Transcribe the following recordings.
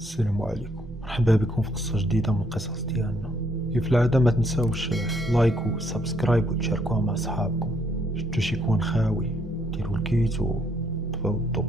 السلام عليكم. مرحبا بكم في قصة جديدة من القصص ديالنا. كيف العادة ما تنساوش like و subscribe وتشاركوها مع صحابكم شدو شي كون خاوي ديروا ال kit وطفيو الضو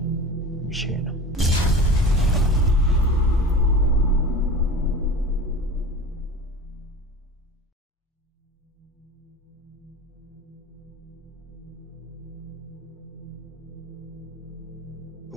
مشينا.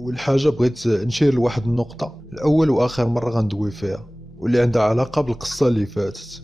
أول حاجة بغيت نشير لواحد النقطة. الأول وآخر مرة غندوي فيها واللي عندها علاقة بالقصة اللي فاتت.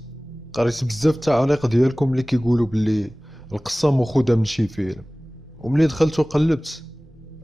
قريت بزاف التعاليق ديالكم اللي كيقولوا باللي القصة مأخوذه من شي فيلم. وملي دخلت وقلبت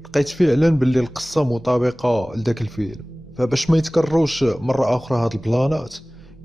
لقيت فعلا باللي القصة مطابقة لذاك الفيلم. فباش ما يتكرروش مرة آخرى هاد البلانات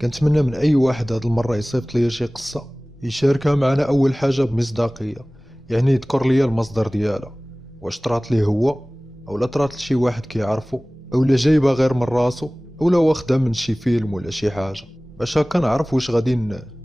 كنتمنى من أي واحد هاد المرة يصيفط ليا شي قصة. يشاركها معنا أول حاجة بمصداقية يعني يذكر ليا المصدر ديالها. واش طرات ليه هو؟ أو لا طرات لشي واحد كيعرفو أو لا جايبة غير من راسو أو لا واخدة من شي فيلم ولا شي حاجة. باش هكا نعرف واش غادي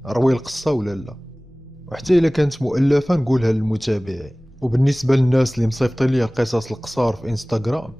نروي القصة ولا لا. وحتى إلا كانت مؤلفة نقولها للمتابعين. وبالنسبة للناس اللي مصيفطين لي القصص القصار في إنستغرام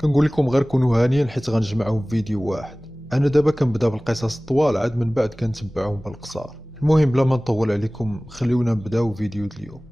كنقول لكم غير كونوا هانيين حيت غنجمعهم في فيديو واحد. أنا دابا كنبدأ بالقصص الطوال عاد من بعد كنتبعهم بالقصار. المهم بلا ما نطول عليكم خليونا نبدأو فيديو اليوم.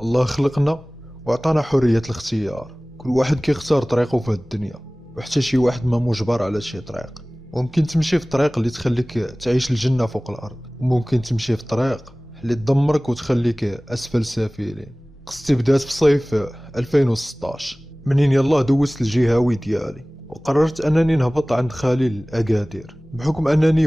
الله خلقنا. وعطانا حرية الاختيار. كل واحد كيختار طريقه في الدنيا وحتى شي واحد ما مجبر على شي طريق. ممكن تمشي في الطريق اللي تخليك تعيش الجنة فوق الأرض وممكن تمشي في طريق اللي تدمرك وتخليك أسفل سافلين. قصتي بدات في صيف 2016 منين يلا دوزت الجهاوي ديالي وقررت أنني نهبط عند خالي الأكادير بحكم أنني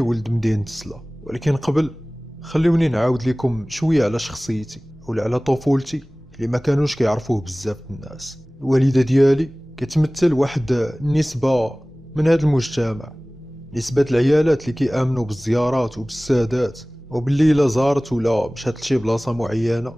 ولد مدينة تسلا. ولكن قبل خليوني نعاود لكم شوية على شخصيتي ولا على طفولتي. اللي ما كانوش كيعرفوه بزاف الناس. الوالدة ديالي كتمثل واحد النسبة من هذا المجتمع. نسبة العيالات اللي كيآمنوا بالزيارات وبالسادات وباللي إلا زارت ولا مشات لشي بلاصة معينة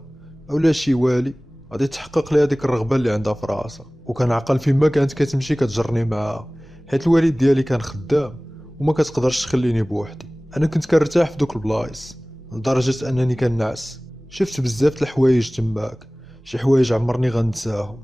اولا شي والي غادي تحقق لها ديك الرغبة اللي عندها في راسها. وكنعقل فيما كانت كتمشي كتجرني معاها. حيت الوالد ديالي كان خدام وما كتقدرش تخليني بوحدي. أنا كنت كنرتاح في دوك البلايص لدرجة أنني كنعس. شفت بزاف الحوايج تماك. شي حوايج عمرني غنساهم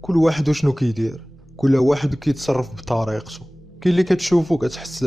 كل واحد وشنو كيدير. كل واحد كيتصرف بطريقته كاين اللي كتشوفو كتحس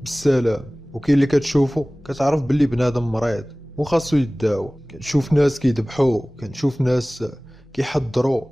بالسلام وكاين اللي كتشوفو كتعرف باللي بنادم مريض وخاصو يداوى كنشوف ناس كيذبحو كنشوف ناس كيحضروا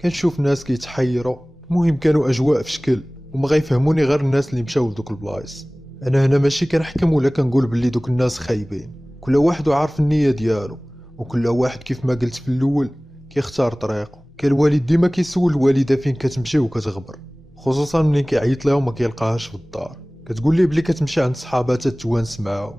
كنشوف ناس كيتحيروا المهم كانوا أجواء في شكل وما غيفهموني غير الناس اللي مشاو لدوك البلايص. أنا هنا ماشي كنحكم ولا كنقول باللي دوك الناس خايبين. كل واحد عارف النية ديالو وكل واحد كيف ما قلت في الأول كيختار طريقه كان الوالد ديما كيسول الوالدة فين كتمشي وكتغبر خصوصا ملي كيعيط لها وما كيلقاهاش في الدار. كتقول ليه بلي كتمشي عند صحاباتها تونس معاهم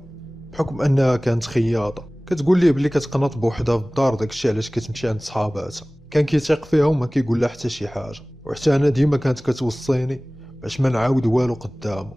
بحكم أنها كانت خياطة. كتقول ليه بلي كتقنط بوحدها في الدار داكشي علاش كتمشي عند صحاباتها. كان كيثيق فيها وما كيقول لها حتى شي حاجة. وحتى أنا ديما كانت كتوصيني باش ما نعاود والو قدامه.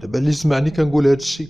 دابا اللي سمعني كنقول هادشي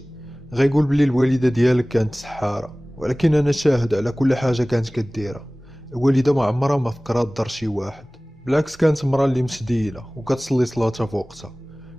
غيقول بلي الوالدة ديالك كانت سحارة ولكن أنا شاهد على كل حاجة كانت كديرها. الوالده ما عمرها ما فكرات ضر شي واحد. بالعكس كانت مرا اللي متدينه وكتصلي صلاتها في وقتها.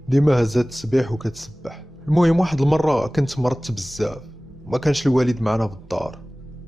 ديما هزات التسبيح وكتسبح. المهم واحد المرة كنت مرضت بزاف. ما كانش الوالد معنا في الدار.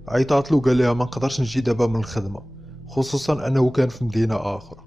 عيطات له قال لها ما نقدرش نجي دابا من الخدمة. خصوصا أنه كان في مدينة أخرى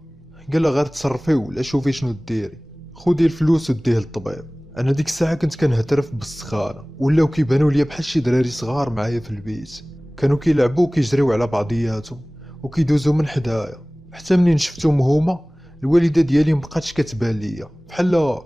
قال لها غير تصرفي ولا شوفي شنو ديري. خدي الفلوس وديه للطبيب. أنا ديك الساعة كنت كنهترف بالسخانة. ولاو كيبانوا ليا بحال شي دراري صغار معايا في البيت. كانوا كيلعبوا وكيجريو على بعضياتهم وكيدوزو من حدايا. حتى منين شفتهم هما الوالدة ديالي مبقاتش كتبان ليا. بحال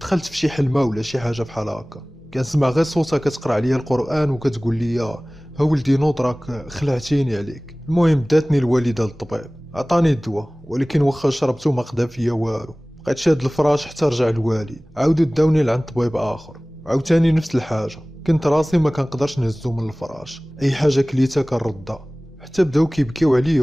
دخلت في شي حلمة ولا شي حاجة بحال هكا. كنسمع غير صوتها كتقرأ عليا القرآن وكتقول لي ها ولدي نوض راك خلعتيني عليك. المهم داتني الوالدة للطبيب. عطاني الدواء ولكن واخا شربته ما قضا فيا والو. بقيت شاد الفراش حتى رجع الوالد عاودوا داوني لعند طبيب آخر. عاود تاني نفس الحاجة. كنت راسي ما كنقدرش نهزو من الفراش. أي حاجة كليتها كنردها. حتى بداو كيبكيو عليا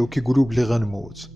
وكيقولوا بلي غنموت.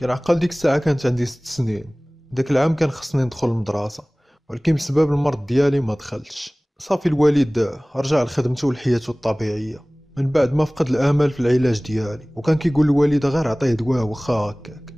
كنعقل ديك الساعة كانت عندي ست سنين. داك العام كان خصني ندخل المدرسة. ولكن بسبب المرض ديالي ما دخلتش. صافي الوالد رجع لخدمته ولحياته الطبيعية. من بعد ما فقد الامل في العلاج ديالي. وكان كيقول الوالده غير عطيه دواء واخا هكاك.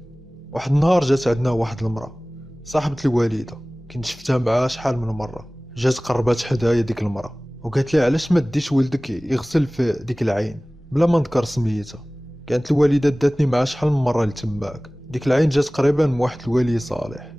واحد النهار جات عندنا واحد المرأة. صاحبة الوالدة. كنت شفتها معاها شحال من مرة. جات قربات حدايا ديك المرأة. وقالت لي علاش ما ديش ولدك يغسل في ديك العين بلا ما نذكر سميتها. كانت الوالدة داتني معها شحال من مرة لتماك. ديك العين جات قريبا من واحد الولي صالح.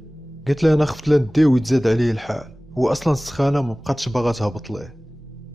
قلت لها أنا خفت لا نديه ويتزاد عليه الحال. هو أصلا السخانة ما بقاتش باغا تهبط ليه.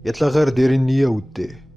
قالت لها غير ديري النية وديه.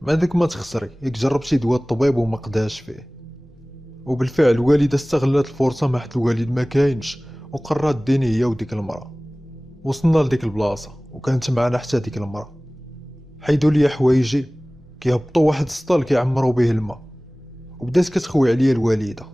ما عندك ما تخسري. ياك جربتي دواء الطبيب وما قداش فيه. وبالفعل الوالدة استغلت الفرصة ما حيت الوالد ما كاينش وقررت ديني هي وديك المرأة. وصلنا لديك البلاصة. وكانت معنا حتى ديك المرأة. حيدوا لي حوايجي كيهبطوا واحد السطال كيعمروا به الماء. وبدات كتخوي عليا الوالدة.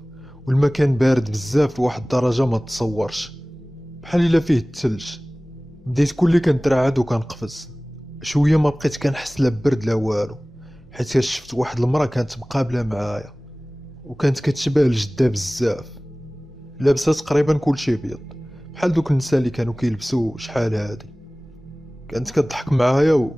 والمكان بارد بزاف لواحد الدرجة ما تصورش. بحال إلا فيه الثلج. بديت كلي كنترعد وكنقفز. شوية ما بقيت كنحس لا برد لا والو. حيت شفت واحد المرأة كانت مقابلة معايا. وكانت كتشبه الجدة بزاف. لابسة تقريبا كلشي بيض بحال دوك النساء اللي كانوا كيلبسوا شحال هادي. كانت كتضحك معايا و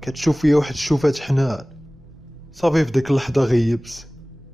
كتشوف فيا واحد الشوفات حنان صافي في ديك اللحظة غيبت.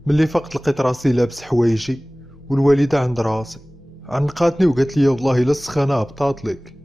ملي فقت لقيت راسي لابس حوايجي والوالدة عند راسي. عنقاتني وقالت لي والله إلا السخانة هبطات لك.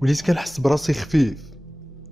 وليت كنحس براسي خفيف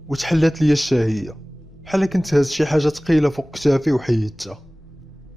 وتحلات ليا الشهية. بحال كنت هاز شي حاجة ثقيلة فوق كتافي وحيدتها.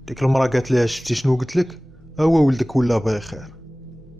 ديك المرأة قالت لها شفتي شنو قلت لك؟ هو ولدك ولا بخير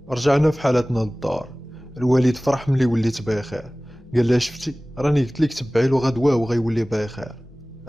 رجعنا في حالتنا للدار. الوالد فرح ملي وليت بخير قال لها شفتي؟ راني قلت لك تبعي له غدوه وغيولي بخير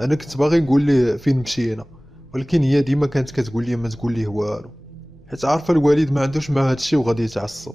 أنا كنت باغي نقول ليه فين مشينا ولكن هي ديما كانت كتقول لي ما تقول ليه والو. حيت عارفة الوالد ما عندوش مع هادشي وغادي يتعصب.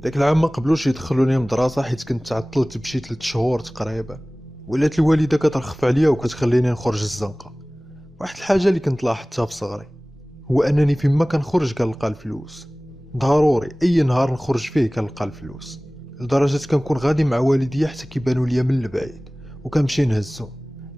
داك العام ما قبلوش يدخلوني المدرسة حيت كنت تعطلت بشي 3 شهور تقريبا. ولات الوالدة كترخف عليا وكتخليني نخرج الزنقة. واحد الحاجة اللي كنت لاحظتها في صغري هو أنني فيما كنخرج كنلقى الفلوس. ضروري أي نهار نخرج فيه كنلقى الفلوس. لدرجة كنكون غادي مع والديا حتى كيبانوا ليا من البعيد وكنمشي نهزهم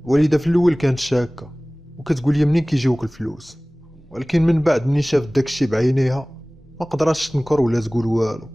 الوالده في الأول كانت شاكة وكتقول لي منين كيجيوك الفلوس؟ ولكن من بعد مني شافت داكشي بعينيها ما قدراتش تنكر ولا تقول والو.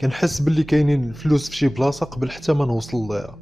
كنحس باللي كاينين الفلوس في شي بلاصة قبل حتى ما نوصل ليها.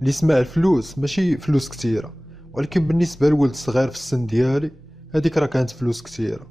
اللي سمع الفلوس ماشي فلوس كتيرة ولكن بالنسبة لولد صغير في السن ديالي هذيك راه كانت فلوس كتيرة.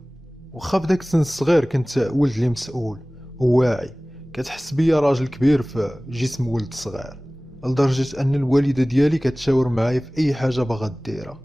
وخا في داك السن الصغير كنت ولد اللي مسؤول وواعي. كتحس بيا راجل كبير في جسم ولد صغير لدرجة أن الوالدة ديالي كتشاور معايا في أي حاجة باغا ديرها.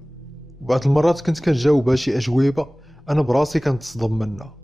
وبعض المرات كنت كنجاوبها شي أجوبة أنا براسي كنتصدم منها.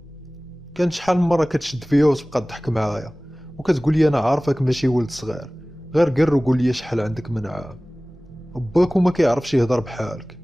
كانت شحال من مرة كتشد فيا وتبقى تضحك معايا وكتقول لي أنا عارفك ماشي ولد صغير غير قر وقول لي شحال عندك من عام. باك وما كيعرفش يهضر بحالك.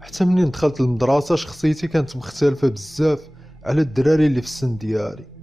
حتى منين دخلت المدرسة شخصيتي كانت مختلفة بزاف على الدراري اللي في السن ديالي.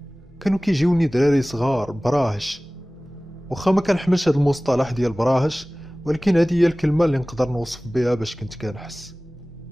كانوا كيجيوني دراري صغار براهش. واخا ما كنحملش هذا المصطلح ديال براهش ولكن هذه هي الكلمة اللي نقدر نوصف بها باش كنت كنحس.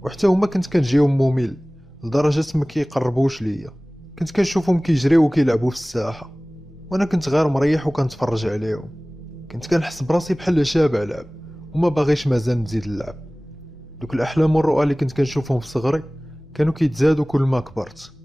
وحتى هما كنت كنجيهم ممل لدرجة ما كيقربوش ليا. كنت كنشوفهم كيجريو وكيلعبوا في الساحة. وأنا كنت غير مريح وكنتفرج عليهم. كنت كنحس براسي بحال شابع لعب وما باغيش مازال نزيد اللعب. دوك الأحلام والرؤى اللي كنت كنشوفهم في صغري كانوا كيتزادوا كل ما كبرت.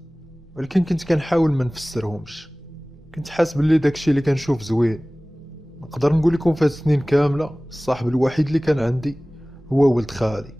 ولكن كنت كنحاول ما نفسرهمش. كنت حاس بلي داكشي اللي كنشوف زوين. نقدر نقول لكم في سنين كاملة الصاحب الوحيد اللي كان عندي هو ولد خالي.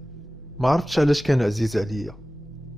ما عرفتش علاش كان عزيز عليا.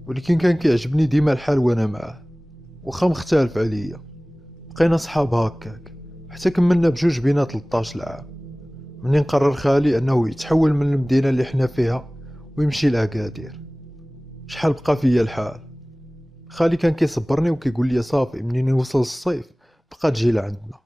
ولكن كان كيعجبني ديما الحال وأنا معاه. واخا مختلف عليا. بقينا صحاب هكاك. حتى كملنا بجوج بينا 13 عام منين قرر خالي أنه يتحول من المدينة اللي حنا فيها ويمشي لأكادير. شحال بقى فيا الحال؟ خالي كان كيصبرني وكيقول لي صافي منين يوصل الصيف؟ بقى تجي لعندنا.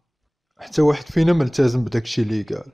حتى واحد فينا ملتزم بداكشي اللي قال.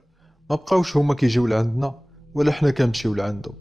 ما بقاوش هما كيجيو لعندنا ولا حنا كنمشيو لعندهم.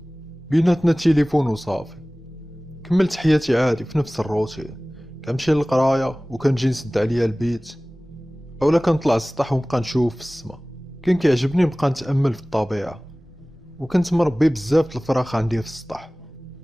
بيناتنا تليفون وصافي. كملت حياتي عادي في نفس الروتين. كنمشي للقراية وكنجي نسد عليا البيت. أولا كنطلع السطح ونبقى نشوف في السما. كان كيعجبني نبقى نتأمل في الطبيعة. وكنت مربي بزاف الفراخ عندي في السطح.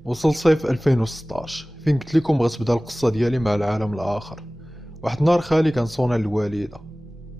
وصل صيف 2016 فين قلت لكم بغيت تبدأ القصة ديالي مع العالم الآخر. واحد النهار خالي كان صونا للوالدة.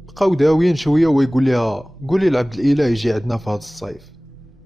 بقاو داويين شوية ويقول لها قولي لعبد الإله يجي عندنا في هذا الصيف.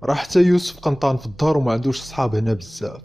راه حتى يوسف قنطان في الدار وما عندوش صحاب هنا بزاف.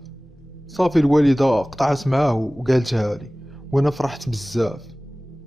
صافي الوالدة قطعت معاه وقالتها لي وأنا فرحت بزاف.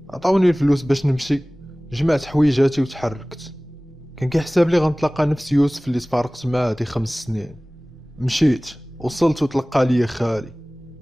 عطاوني الفلوس باش نمشي. جمعت حويجاتي وتحركت. كان كيحسب لي غنتلاقى نفس يوسف اللي تفارقت معاه هادي خمس سنين. مشيت. وصلت وتلقى لي خالي.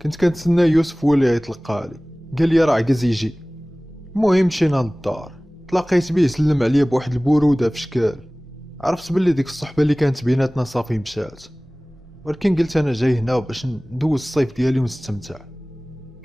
كنت كنتسنى يوسف هو اللي غيتلقى لي. قال لي راه عكز يجي. المهم مشينا للدار. تلاقيت بيه سلم عليا بواحد البرودة في شكال. عرفت بلي ديك الصحبة اللي كانت بيناتنا صافي مشات. ولكن قلت أنا جاي هنا باش ندوز الصيف ديالي ونستمتع.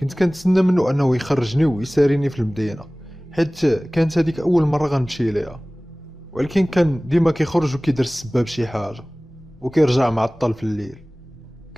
كنت كنتسنى منه أنه يخرجني ويساريني في المدينة. حيت كانت هذيك أول مرة غنمشي ليها ولكن كان ديما كيخرج وكيدير السباب شي حاجة. وكيرجع معطل في الليل.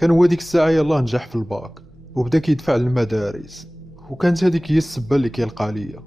كان هو ديك الساعة يلاه نجح في الباك وبدا كيدفع للمدارس. وكانت هذيك هي السبة اللي كيلقى ليا.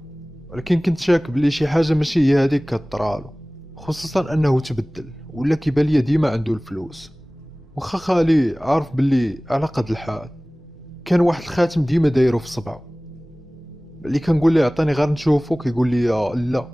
ولكن كنت شاك بلي شي حاجة ماشي هي هذيك كطرالو خصوصا أنه تبدل ولا كيبان ليا ديما عنده الفلوس. وخا خالي عارف بلي على قد الحال. كان واحد الخاتم ديما دايرو في صبعو. اللي كنقول ليه عطاني غير نشوفو. كيقول لي لا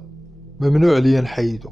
ممنوع عليا نحيدو.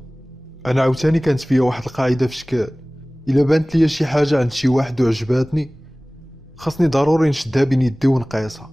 أنا عاوتاني كانت فيا واحد القاعدة في شكل. إلا بانت ليا شي حاجة عند شي واحد وعجباتني خاصني ضروري نشدها بين يدي ونقيسها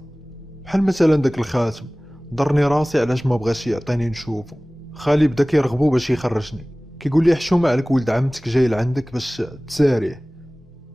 بحال مثلا داك الخاتم ضرني راسي علاش ما بغاش يعطيني نشوفو. خالي بدا كيرغبو باش يخرجني. كيقول لي حشومه عليك ولد عمتك جاي لعندك باش تساريه.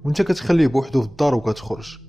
وانت كتخليه بوحدو في الدار وكتخرج.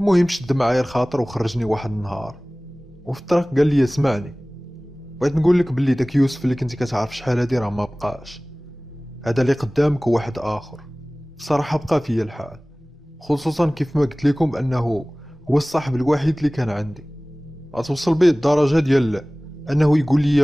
المهم شد معايا الخاطر وخرجني واحد النهار. وفي الطريق قال لي اسمعني. بغيت نقول لك بلي داك يوسف اللي كنتي كتعرف شحال هادي راه ما بقاش. هذا اللي قدامك هو واحد آخر. صراحة بقى فيا الحال خصوصا كيف ما قلت لكم أنه هو الصاحب الوحيد اللي كان عندي. غتوصل بيه الدرجة ديال أنه يقول لي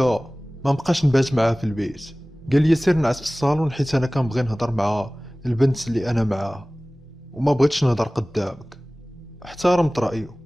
ما بقاش نبات معاه في البيت. قال لي سير نعس في الصالون حيت أنا كنبغي نهضر مع البنت اللي أنا معاها وما بغيتش نهضر قدامك. احترمت رأيه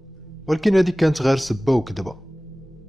ولكن هذيك كانت غير سبة وكذبة.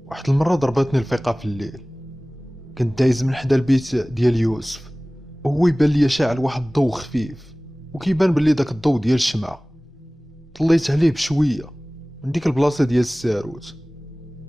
واحد المرة ضربتني الفيقة في الليل. كنت دايز من حدا البيت ديال يوسف. وهو يبان ليا شاعل واحد الضو خفيف وكيبان بلي داك الضو ديال الشمعة. طليت عليه بشوية من ديك البلاصة ديال الساروت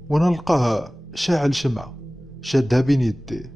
وأنا نلقاه شاعل شمعة شادها بين يديه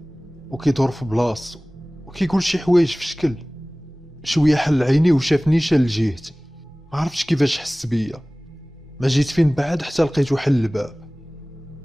وكيدور في بلاصتو وكيقول شي حوايج في شكل. شوية حل عينيه وشافني شال لجهتي ما عرفتش كيفاش حس بيا. ما جيت فين بعد حتى لقيتو حل الباب.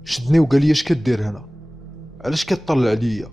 شدني وقال لي اش كدير هنا؟ علاش كتطلع عليا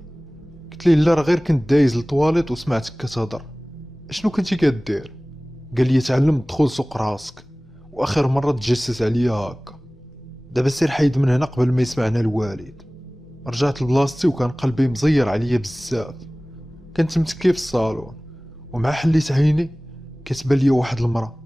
قلت ليه لا راه غير كنت دايز للطواليت وسمعتك كتهضر. اشنو كنتي كدير؟ قال لي تعلم تدخل سوق راسك وآخر مرة تجسس عليا هكا. دابا سير حيد من هنا قبل ما يسمعنا الوالد. رجعت لبلاصتي وكان قلبي مزير عليا بزاف. كنت متكي في الصالون ومع حليت عيني كتبان ليا واحد المرا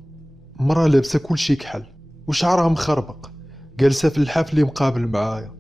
مرا لابسة كلشي كحل وشعرها مخربق. جالسة في الحافل اللي مقابل معايا.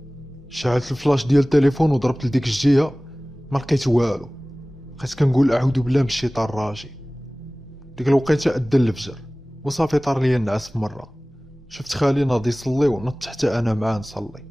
شعلت الفلاش ديال التليفون وضربت لديك الجهة. ما لقيت والو. بقيت كنقول أعوذ بالله من الشيطان الراجي ديك الوقيتة أدى الفجر وصافي طار ليا النعاس مرة. شفت خالي ناضي يصلي ونط حتى أنا معاه نصلي.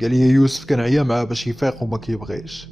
قال لي يوسف كان عيا معاه باش يفيق وما كيبغيش.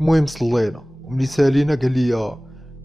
المهم صلينا وملي سالينا قال لي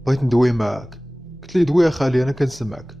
بغيت ندوي معاك. قلت لي دوي خالي أنا كنسمعك.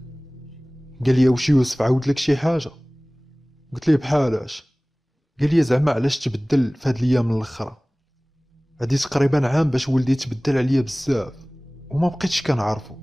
قال لي واش يوسف عاود لك شي حاجة؟ قلت ليه بحالاش قال لي زعما علاش تبدل في هاد الأيام الأخرى؟ هادي تقريبا عام باش ولدي تبدل عليا بزاف وما بقيتش كنعرفو.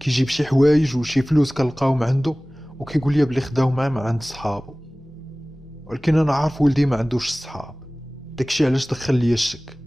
كيجيب شي حوايج وشي فلوس كنلقاهم عنده وكيقول لي بلي خداهم معاه مع عند صحابو. ولكن أنا عارف ولدي ما عندوش صحاب. داكشي علاش دخل ليا الشك.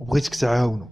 وبغيتك تعاونو.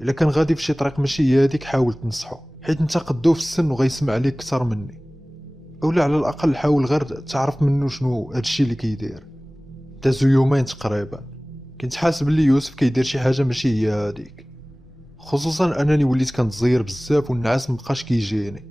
إلا كان غادي في شي طريق ماشي هي هاديك حاول تنصحو حيت أنت قدو في السن وغيسمع عليك كتر مني. أولا على الأقل حاول غير تعرف منو شنو هادشي اللي كيدير. دازو يومين تقريبا. كنت حاسب بلي يوسف كيدير شي حاجة ماشي هي هاديك. خصوصا أنني وليت كنتزير بزاف والنعاس مبقاش كيجيني.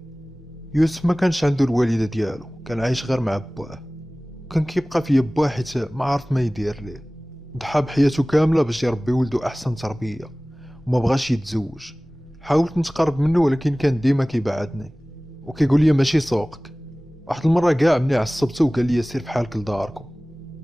يوسف ما كانش عنده الوالدة ديالو كان عايش غير مع باه كان كيبقى في باه حيت ما عرف ما يدير ليه. ضحى بحياته كاملة باش يربي ولدو أحسن تربية وما بغاش يتزوج. حاولت نتقرب منه ولكن كان ديما كيبعدني وكيقول لي ماشي سوقك. واحد المرة كاع مني عصبته وقال لي سير بحالك لداركم.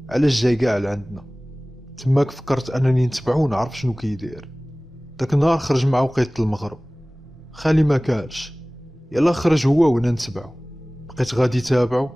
علاش جاي كاع لعندنا؟ تماك فكرت أنني نتبعو ونعرف شنو كيدير. داك النهار خرج مع وقيت المغرب. خالي ما كانش. يلا خرج هو وأنا نتبعو. بقيت غادي تابعو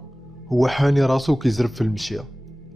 هو حاني راسو كيزرب في المشية.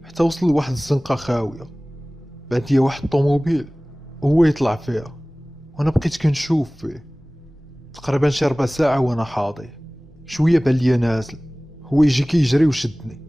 حتى وصل لواحد الزنقة خاوية. بانت ليا واحد الطوموبيل. وهو يطلع فيها. وأنا بقيت كنشوف فيه. تقريبا شي ربع ساعة وأنا حاضي. شوية بان ليا نازل. هو يجي كيجري وشدني.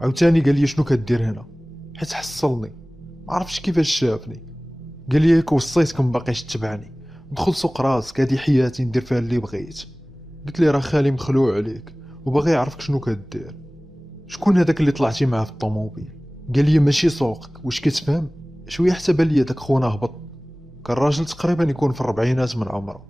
عاوتاني قال لي شنو كدير هنا؟ حيت حصلني. ما عرفتش كيفاش شافني. قال لي ياك وصيتكم باقيش تتبعني. دخل سوق راسك هادي حياتي ندير فيها اللي بغيت. قلت لي راه خالي مخلوع عليك وباغي يعرفك شنو كدير. شكون هذاك اللي طلعتي معاه في الطوموبيل؟ قال لي ماشي سوقك. واش كتفهم؟ شوية حتى بان لي داك خونا هبط. كان راجل تقريبا يكون في الربعينات من عمره.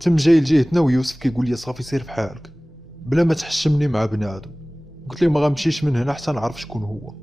تم جاي لجهتنا ويوسف كيقول لي صافي سير بحالك بلا ما تحشمني مع بنادم قلت ليه ما غنمشيش من هنا حتى نعرف شكون هو.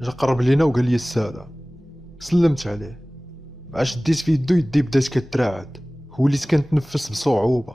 جا قرب لينا وقال لي السلام سلمت عليه. مع شديت في يدو يدي بدات كتراعد. وليت كنتنفس بصعوبة.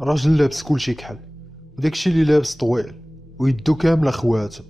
راجل لابس كلشي كحل. وداكشي اللي لابس طويل. ويدو كاملة خواتم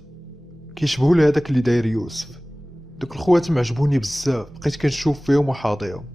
كيشبهو لهداك اللي داير يوسف. دوك الخواتم عجبوني بزاف. بقيت كنشوف فيهم وحاضيهم.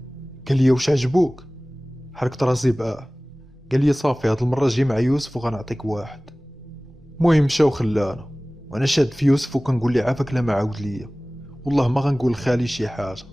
قال لي واش عجبوك؟ حركت راسي بآه. قال لي صافي هاد المرة جي مع يوسف وغنعطيك واحد. المهم مشى وخلانا وأنا شاد في يوسف وكنقول ليه عافاك لا ما عاود ليا. والله ما غنقول لخالي شي حاجة.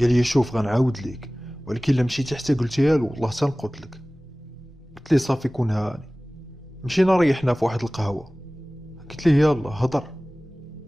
قال لي شوف غنعاود ليك ولكن إلا مشيتي حتى قلتيها له والله تنقتلك قلت لي صافي كون هاني؟ مشينا ريحنا في واحد القهوة. قلت ليه يلا هضر.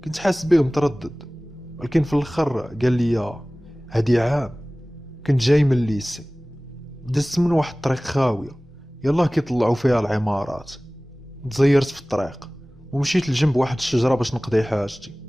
كنت حاس بيه متردد. ولكن في الأخر قال لي هادي عام. كنت جاي من الليسي دزت من واحد الطريق خاوية. يلا كيطلعوا فيها العمارات. تزيرت في الطريق. ومشيت لجنب واحد الشجرة باش نقضي حاجتي.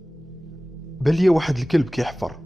بان ليا واحد الكلب كيحفر.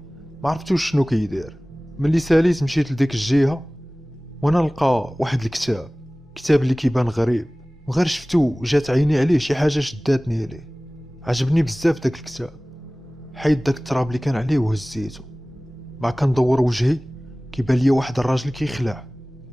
ما عرفتوش شنو كيدير. ملي ساليت مشيت لديك الجهة وأنا نلقى واحد الكتاب. كتاب اللي كيبان غريب. وغير شفتو جات عيني عليه شي حاجة شداتني ليه عجبني بزاف داك الكتاب. حيد داك التراب اللي كان عليه وهزيتو مع كندور وجهي كيبان ليا واحد الراجل كيخلع.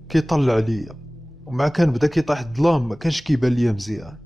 كيطلع ليا. ومع كان بدا كيطيح الظلام ما كانش كيبان ليا مزيان.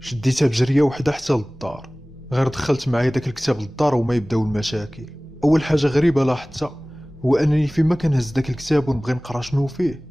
شديتها بجرية وحدة حتى للدار. غير دخلت معايا داك الكتاب للدار وما يبداو المشاكل. أول حاجة غريبة لاحظتها هو أنني فيما كنهز داك الكتاب ونبغي نقرا شنو فيه.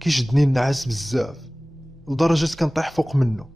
كيشدني النعاس بزاف لدرجة كنطيح فوق منه.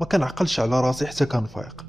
ما كنعقلش على راسي حتى كنفيق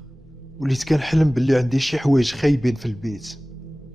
وليت كنحلم باللي عندي شي حوايج خايبين في البيت.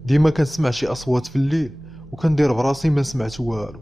ديما كنسمع شي أصوات في الليل وكندير براسي ما سمعت والو.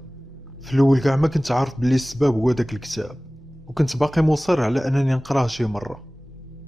في الأول كاع ما كنت عارف بلي السبب هو داك الكتاب وكنت باقي مصر على أنني نقراه شي مرة.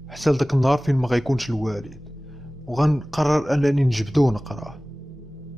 حتى لداك النهار فين ما غيكونش الوالد. وغنقرر أنني نجبدو ونقراه.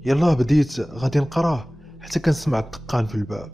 يلا بديت غادي نقراه حتى كنسمع الدقان في الباب.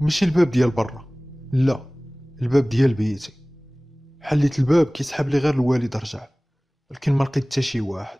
ماشي الباب ديال برا. لا الباب ديال بيتي. حليت الباب كيسحب لي غير الوالد رجع. ولكن ما لقيت حتى شي واحد.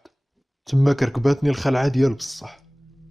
تماك ركباتني الخلعة ديال بصح.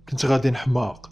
كنت غادي نحماق.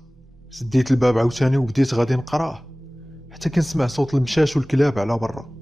سديت الباب عاوتاني وبديت غادي نقراه. حتى كنسمع صوت المشاش والكلاب على برا.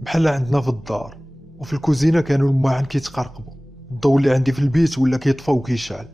بحال عندنا في الدار. وفي الكوزينة كانوا الماعن كيتقرقبوا. الضوء اللي عندي في البيت ولا كيطفى وكيشعل.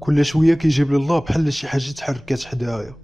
كل شوية كيجيب لي الله بحال شي حاجة تحركات حدايا.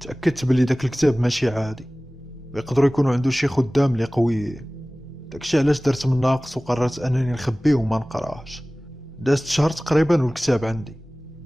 تأكدت بلي داك الكتاب ماشي عادي. ويقدروا يكونوا عنده شي خدام اللي قويين داكشي علاش درت من ناقص وقررت أنني نخبيه وما نقراهش. دازت شهر تقريبا والكتاب عندي.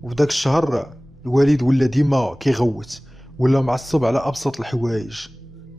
وفي داك الشهر الوالد ولا ديما كيغوت ولا معصب على أبسط الحوايج.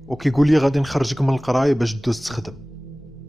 وكيقول لي غادي نخرجك من القراية باش دوز تخدم.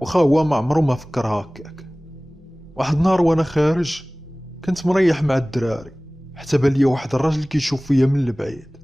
وخا هو ما عمرو ما فكر هكاك واحد النهار وأنا خارج كنت مريح مع الدراري حتى بان واحد الراجل كيشوف فيا من البعيد.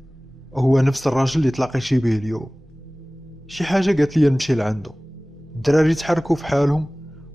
وهو نفس الراجل اللي تلاقيتي به اليوم. شي حاجة قالت لي نمشي لعندو. الدراري تحركوا في حالهم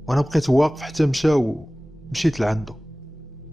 وأنا بقيت واقف حتى مشاو مشيت لعندو.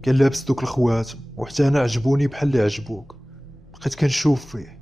كان لابس دوك الخواتم وحتى أنا عجبوني بحال اللي عجبوك. بقيت كنشوف فيه.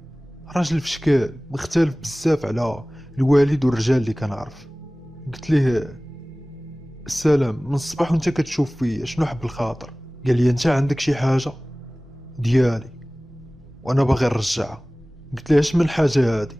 راجل في شكال مختلف بزاف على الوالد والرجال اللي كنعرف. قلت ليه السلام من الصباح وأنت كتشوف فيا شنو حب الخاطر؟ قال لي أنت عندك شي حاجة ديالي وأنا باغي نرجعها. قلت ليه اش من حاجة هادي؟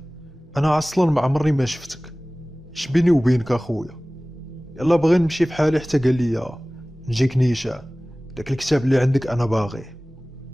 أنا أصلا ما عمرني ما شفتك. اش بيني وبينك أخويا؟ يلا بغي نمشي في حالي. حتى قال لي نجيك نيشان داك الكتاب اللي عندك أنا باغيه.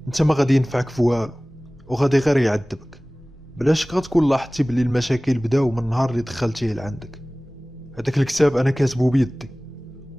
أنت ما غادي ينفعك في والو وغادي غير يعذبك. بلاش غتكون لاحظتي بلي المشاكل بداو من النهار اللي دخلتيه لعندك. هذاك الكتاب أنا كاتبو بيدي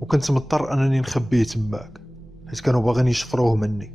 وكنت مضطر أنني نخبيه تماك حيت كانوا باغيين يشفروه مني.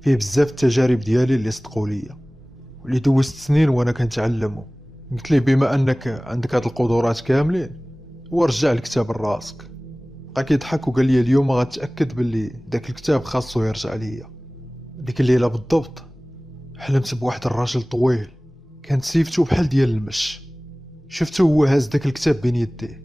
فيه بزاف التجارب ديالي اللي صدقوا ليا واللي دوزت سنين وأنا كنتعلمو. قلت ليه بما أنك عندك هاد القدرات كاملين ورجع الكتاب لراسك. بقى كيضحك وقال لي اليوم غتأكد باللي داك الكتاب خاصو يرجع ليا. ديك الليلة بالضبط حلمت بواحد الراجل طويل كانت سيفتو بحال ديال المش. شفتو هو هاز داك الكتاب بين يديه.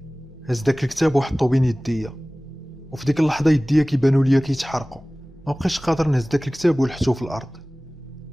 هاز داك الكتاب وحطو بين يديا. وفي ديك اللحظة يديا كيبانو ليا كيتحرقوا ما بقيتش قادر نهز داك الكتاب ولحتو في الأرض.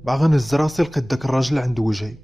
باغا نهز راسي لقيت داك الراجل عند وجهي.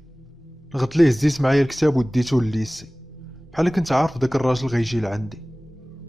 غت ليه هزيت معايا الكتاب وديتو لليسي. بحال كنت عارف داك الراجل غيجي لعندي.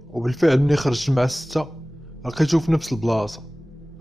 وبالفعل ملي خرجت مع الستة لقيتو في نفس البلاصة.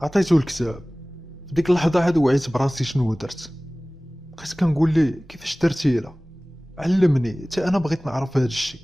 عطيتو الكتاب. في ديك اللحظة عاد وعيت براسي شنو درت. بقيت كنقول ليه كيفاش درتي له علمني حتى أنا بغيت نعرف هذا الشيء.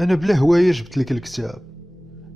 أنا بلا هواية جبت لك الكتاب.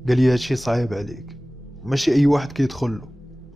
قال لي هادشي صعيب عليك. ماشي أي واحد كيدخل له.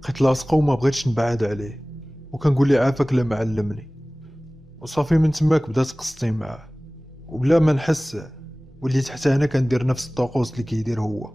بقيت لاصقه وما بغيتش نبعد عليه. وكنقول لي عافاك لا معلمني وصافي من تماك بدات قصتي معاه. وبلا ما نحس وليت حتى أنا كندير نفس الطقوس اللي كيدير هو.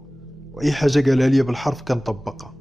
وأي حاجة قالها لي بالحرف كنطبقها.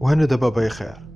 وهنا دابا بخير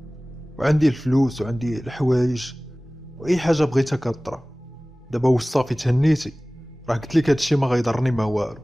وعندي الفلوس وعندي الحوايج. وأي حاجة بغيتها كطرا. دابا واش صافي تهنيتي. راه قلت لك هادشي ما غيضرني ما والو.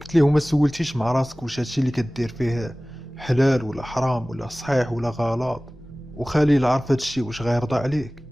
قلت ليه وما سولتيش مع راسك واش هادشي اللي كدير فيه حلال ولا حرام ولا صحيح ولا غلط. وخالي عرف هادشي واش غيرضى عليك.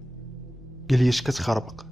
قال لي اش كتخربق؟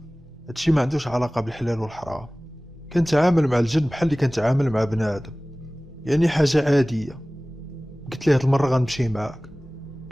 هادشي ما عندوش علاقة بالحلال والحرام. كنتعامل مع الجن بحال اللي كنتعامل مع بنادم. يعني حاجة عادية. قلت ليه هاد المرة غنمشي معاك.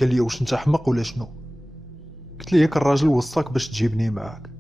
قال لي واش انت حمق ولا شنو؟ قلت ليه الراجل وصاك باش تجيبني معاك.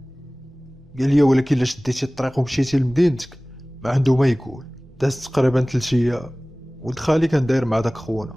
قال لي ولكن إلا شديتي الطريق ومشيتي لمدينتك. ما عنده ما يقول. دازت تقريبا ثلاث أيام. ولد خالي كان داير مع داك خونا.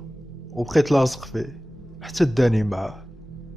وبقيت لاصق فيه. حتى داني معاه.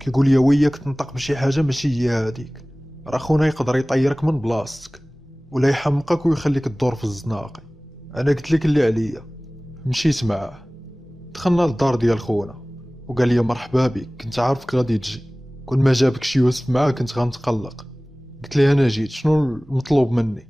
كيقول لي وياك تنطق بشي حاجة ماشي هي هذيك راه خونا يقدر يطيرك من بلاصتك. ولا يحمقك ويخليك تدور في الزناقي. أنا قلت لك اللي عليا. مشيت معاه. دخلنا للدار ديال خونا. وقال لي مرحبا بك. كنت عارفك غادي تجي. كون ما جابكش يوسف معاه كنت غنتقلق. قلت ليه أنا جيت شنو المطلوب مني؟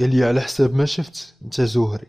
قال لي على حساب ما شفت أنت زهري.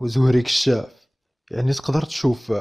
وزهري كشاف. يعني تقدر تشوف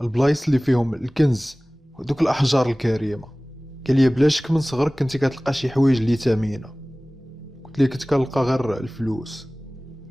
البلايص اللي فيهم الكنز ودوك الأحجار الكريمة. قال لي بلا شك من صغرك كنتي كتلقى شي حوايج اللي ثمينه قلت ليه كنت كنلقى غير الفلوس.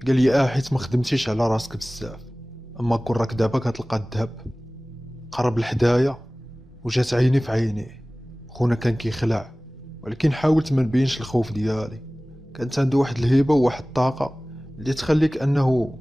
قال لي آه حيت ما خدمتيش على راسك بزاف. أما كون راك دابا كتلقى الذهب. قرب لحدايا وجات عيني في عينيه. خونا كان كيخلع. ولكن حاولت ما نبينش الخوف ديالي. كانت عنده واحد الهيبة وواحد الطاقة اللي تخليك أنه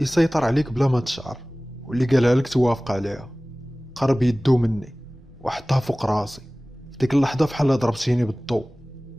يسيطر عليك بلا ما تشعر واللي قالها لك توافق عليها. قرب يدو مني وحطها فوق راسي. ديك اللحظة بحال ضربتيني بالضوء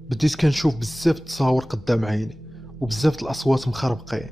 بديت كنشوف بزاف التصاور قدام عيني وبزاف الأصوات مخربقين.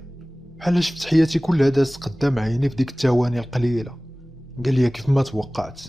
بحال شفت حياتي كلها دازت قدام عيني في ديك الثواني القليلة. قال لي كيف ما توقعت.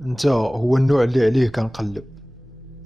أنت هو النوع اللي عليه كنقلب.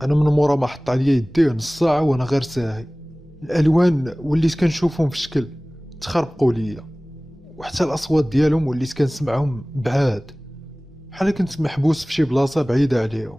أنا من مورا ما حط عليا يديه نص ساعة وأنا غير ساهي. الألوان وليت كنشوفهم في شكل تخربقوا ليا. وحتى الأصوات ديالهم وليت كنسمعهم بعاد. بحال كنت محبوس في شي بلاصة بعيدة عليهم.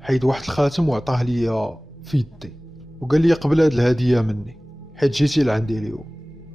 حيد واحد الخاتم وعطاه ليا في يدي. وقال لي قبل هاد الهدية مني. حيت جيتي لعندي اليوم.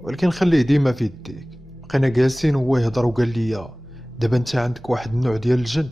ولكن خليه ديما في يديك. بقينا جالسين وهو يهضر وقال لي دابا أنت عندك واحد النوع ديال الجن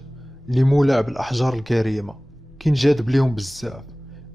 اللي مولع بالأحجار الكريمة. كاين جاذب ليهم بزاف.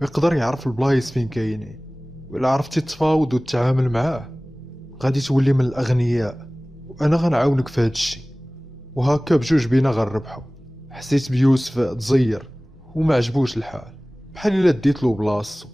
ويقدر يعرف البلايص فين كاينين. وإلا عرفتي تفاوض وتتعامل معاه غادي تولي من الأغنياء. وأنا غنعاونك في هذا الشيء وهكا بجوج بينا غنربحو. حسيت بيوسف تزير وما عجبوش الحال. بحال إلا ديت له بلاصتو.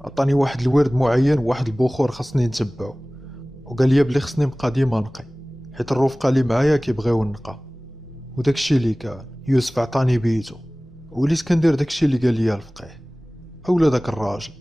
عطاني واحد الورد معين وواحد البخور خاصني نتبعو. وقال لي بلي خصني نبقى ديما نقي. حيت الرفقة اللي معايا كيبغيو النقا وداكشي اللي كان. يوسف عطاني بيتو. وليت كندير داكشي اللي قال لي الفقيه. أولا داك الراجل.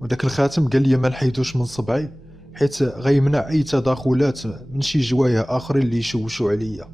وداك الخاتم قال لي ما نحيدوش من صبعي حيت غيمنع أي تداخلات من شي جوايه اخرين اللي يشوشوا عليا.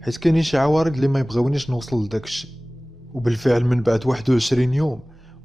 حيت كاينين شي عوارض اللي ما يبغيونيش نوصل لداك الشيء وبالفعل من بعد 21 يوم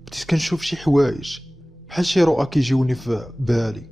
بديت كنشوف شي حوايج. بحال شي رؤى كيجيوني في بالي.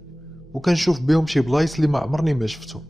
وكنشوف بهم شي بلايص اللي ما عمرني ما شفتهم.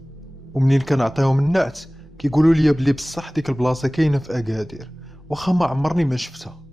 ومنين كنعطيهم النعت كيقولوا لي بلي بصح ديك البلاصة كاينة في أكادير. واخا ما عمرني ما شفتها.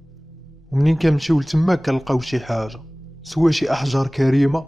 ومنين كنمشيو لتما كنلقاو شي حاجة. سوا شي أحجار كريمة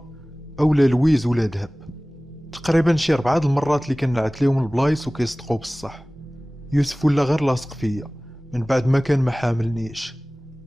اولا لويز ولا ذهب. تقريبا شي ربعة المرات اللي كننعت ليهم البلايص وكيصدقوا بصح. يوسف ولا غير لاصق فيا. من بعد ما كان ما حاملنيش.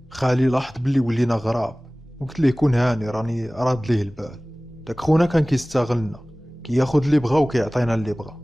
خالي لاحظ بلي ولينا قراب. وقلت ليه كون هاني راني راد ليه البال. داك خونا كان كيستغلنا. كياخد اللي بغا وكيعطينا اللي بغا.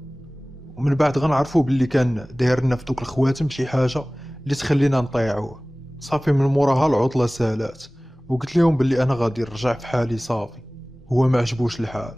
ومن بعد غنعرفو بلي كان داير لنا في دوك الخواتم شي حاجة اللي تخلينا نطيعوه. صافي من موراها العطلة سالات وقلت لهم بلي أنا غادي نرجع في حالي صافي. هو ما عجبوش الحال.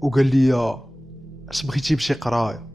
وقال لي اش بغيتي بشي قراية؟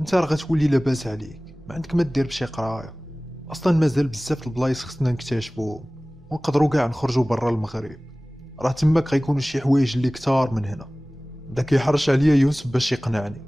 أنت راه غتولي لاباس عليك ما عندك ما دير بشي قراية. أصلا مازال بزاف البلايص خصنا نكتشفوهم ونقدروا كاع نخرجوا برا المغرب. راه تماك غيكونوا شي حوايج اللي كتار من هنا. بدا كيحرش عليا يوسف باش يقنعني.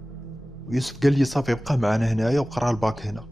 ويوسف قال لي صافي بقى معنا هنايا وقرا الباك هنا.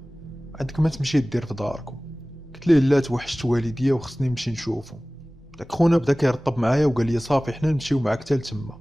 عندك ما تمشي دير في داركم. قلت ليه لا توحشت والديا وخصني نمشي نشوفهم داك خونا بدا كيرطب معايا وقال لي صافي حنا نمشيو معاك حتى لتما.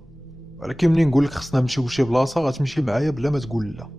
ولكن منين نقول لك خصنا نمشيو لشي بلاصة غتمشي معايا بلا ما تقول لا.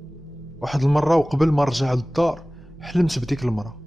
واحد المرة وقبل ما نرجع للدار حلمت بديك المراه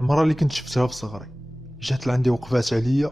المراه اللي كنت شفتها في صغري. جات لعندي وقفات عليا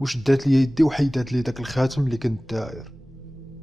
وشدات لي يدي وحيدات لي داك الخاتم اللي كنت داير.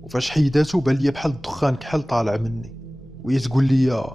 وفاش حيداتو بان ليا بحال الدخان كحل طالع مني. وهي تقول لي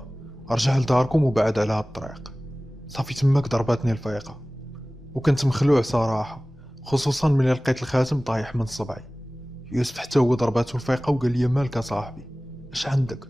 أرجع لداركم وبعد على هاد الطريق صافي تماك ضرباتني الفيقه وكنت مخلوع صراحة خصوصا ملي لقيت الخاتم طايح من صبعي يوسف حتى هو ضرباتو الفيقه وقال لي مالك صاحبي؟ اش عندك؟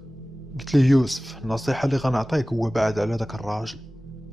قلت ليه يوسف النصيحه اللي غنعطيك هو بعد على داك الراجل.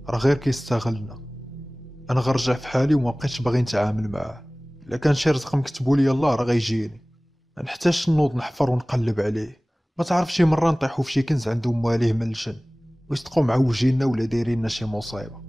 راه غير كيستغلنا. أنا غنرجع في حالي وما بقيتش باغي نتعامل معاه. إلا كان شي رزق مكتبو لي الله راه غيجيني. ما نحتاجش نوض نحفر ونقلب عليه. ما تعرف شي مرة نطيحو في شي كنز عندهم مواليه ملشن ويصدقوا معوجيننا ولا دايرين شي مصيبة.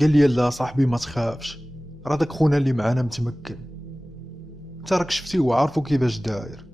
قال لي لا صاحبي ما تخافش راه داك خونا اللي معانا متمكن. انت راك شفتي وعارفو كيفاش داير.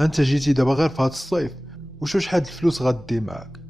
انت جيتي دابا غير في هاد الصيف وشو شحال الفلوس غادي معاك؟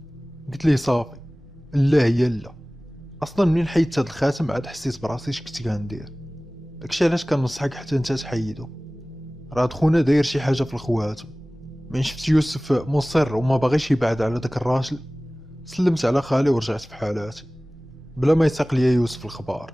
قلت ليه صافي. لا هي لا. أصلا منين حيدت هاد الخاتم عاد حسيت براسي اش كنت كندير. داكشي علاش كنصحك حتى انت تحيدو. راه خونا داير شي حاجة في الخواتم. من شفت يوسف مصر وما باغيش يبعد على داك الراجل؟ سلمت على خالي ورجعت في حالاتي بلا ما يساق ليا يوسف الخبار.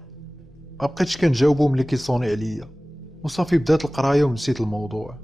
ما بقيتش كنجاوبو ملي كيصوني عليا. وصافي بدات القراية ونسيت الموضوع.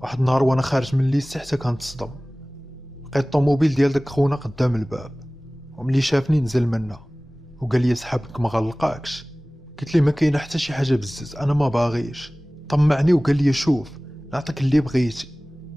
واحد النهار وأنا خارج من الليست حتى كنتصدم لقيت الطوموبيل ديال داك خونا قدام الباب. وملي شافني نزل منها وقال لي صحابك ما غلقاكش قلت لي ما كاينة حتى شي حاجة بزز. أنا ما باغيش. طمعني وقال لي شوف نعطيك اللي بغيتي.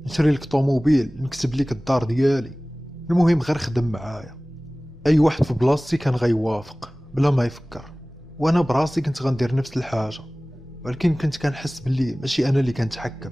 نشري لك طوموبيل نكتب لك الدار ديالي. المهم غير خدم معايا. أي واحد في بلاصتي كان غيوافق بلا ما يفكر. وأنا براسي كنت غندير نفس الحاجة. ولكن كنت كنحس بلي ماشي أنا اللي كنتحكم.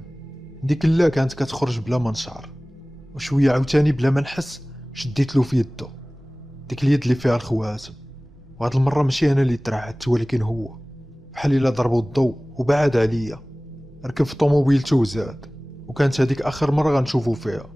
ديك لا كانت كتخرج بلا ما نشعر. وشوية عاوتاني بلا ما نحس شديت له في يدو. ديك اليد اللي فيها الخواتم. وهاد المرة ماشي أنا اللي ترعدت ولكن هو. بحال إلا ضربو الضوء وبعد عليا. ركب في طوموبيلتو وزاد وكانت هذيك آخر مرة غنشوفو فيها.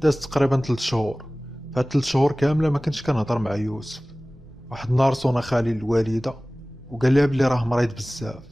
دازت تقريبا 3 شهور. فهاد 3 شهور كاملة ما كنتش كنهضر مع يوسف. واحد النهار صونا خالي الوالدة وقال لها بلي راه مريض بزاف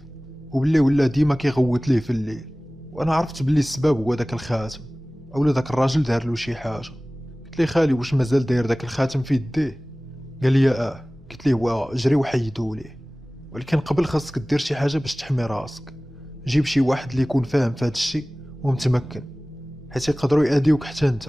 وبلي ولا ديما كيغوت ليه في الليل. وأنا عرفت بلي السبب هو داك الخاتم اولا داك الراجل دار له شي حاجة. قلت ليه خالي واش مازال داير داك الخاتم في يديه؟ قال لي آه. قلت ليه وا جري وحيدو ليه. ولكن قبل خاصك دير شي حاجة باش تحمي راسك. جيب شي واحد اللي يكون فاهم في هذا الشيء ومتمكن. حيت يقدروا يأذيوك حتى أنت.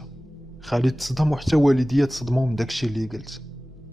خالي تصدم وحتى والديا تصدموا من داكشي اللي قلت.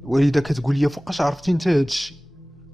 الوالده كتقول لي فوقاش عرفتي انت هادشي؟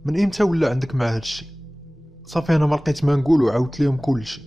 من إمتى ولا عندك مع هادشي؟ صافي أنا ما لقيت ما نقول وعاودت ليهم كلشي.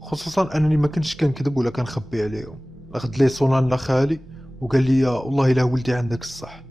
خصوصا انني ما كنتش كنكذب ولا كنخبي عليهم. اخذ لي صونان لخالي وقال لي والله إلا ولدي عندك الصح.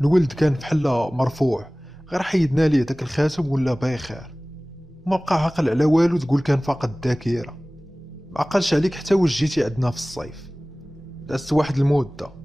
الولد كان بحال مرفوع. غير حيدنا ليه داك الخاتم ولا بخير ما بقى عاقل على والو تقول كان فاقد الذاكرة. ما عقلش عليك حتى واش جيتي عندنا في الصيف. دازت واحد المده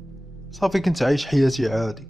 صافي كنت عايش حياتي عادي.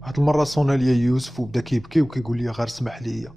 واحد المرة صونا ليا يوسف وبدا كيبكي وكيقول لي غير سمح ليا.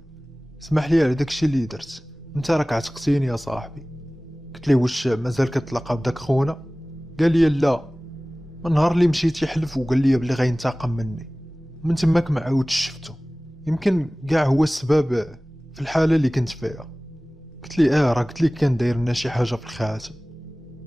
سمح لي على داكشي اللي درت. انت راك عتقتيني يا صاحبي. قلت ليه واش مازال كتلاقى بداك خونا؟ قال لي لا. من نهار اللي مشيت يحلف وقال لي بلي غينتقم مني. من تماك ما عاودش شفتو. يمكن كاع هو السبب في الحالة اللي كنت فيها. قلت لي آه راه قلت لك كان داير لنا شي حاجة في الخاتم.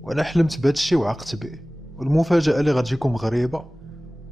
وأنا حلمت بهذا الشيء وعقت به. والمفاجاه اللي غتجيكم غريبة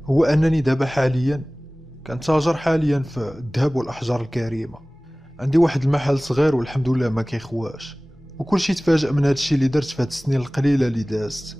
هو أنني دابا حاليا كنتاجر حاليا في الذهب والأحجار الكريمة. عندي واحد المحل صغير والحمد لله ما كيخواش. وكلشي تفاجأ من هادشي اللي درت في هاد السنين القليلة اللي دازت.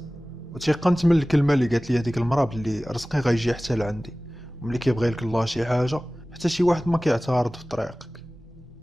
وتيقنت من الكلمة اللي قالت لي هذيك المرأة بلي رزقي غيجي حتى لعندي. وملي كيبغي لك الله شي حاجة حتى شي واحد ما كيعترض في طريقك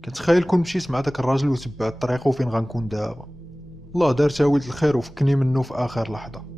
كنتخيل كون مشيت مع داك الراجل وتبعت طريقه وفين غنكون دابا. الله دار تاويل الخير وفكني منه في آخر لحظة.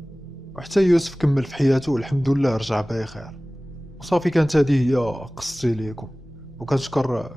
وحتى يوسف كمل في حياته والحمد لله رجع بخير وصافي كانت هذه هي قصتي ليكم. وكنشكر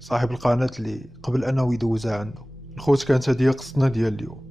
صاحب القناة اللي قبل أنه يدوزها عنده. الخوت كانت هذه قصتنا ديال اليوم.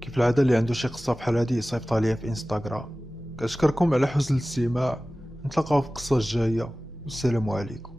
كيف العادة اللي عنده شي قصة بحال هذه يصيفط ليا في إنستغرام. كنشكركم على حسن الاستماع. نتلاقاو في القصة الجاية. والسلام عليكم.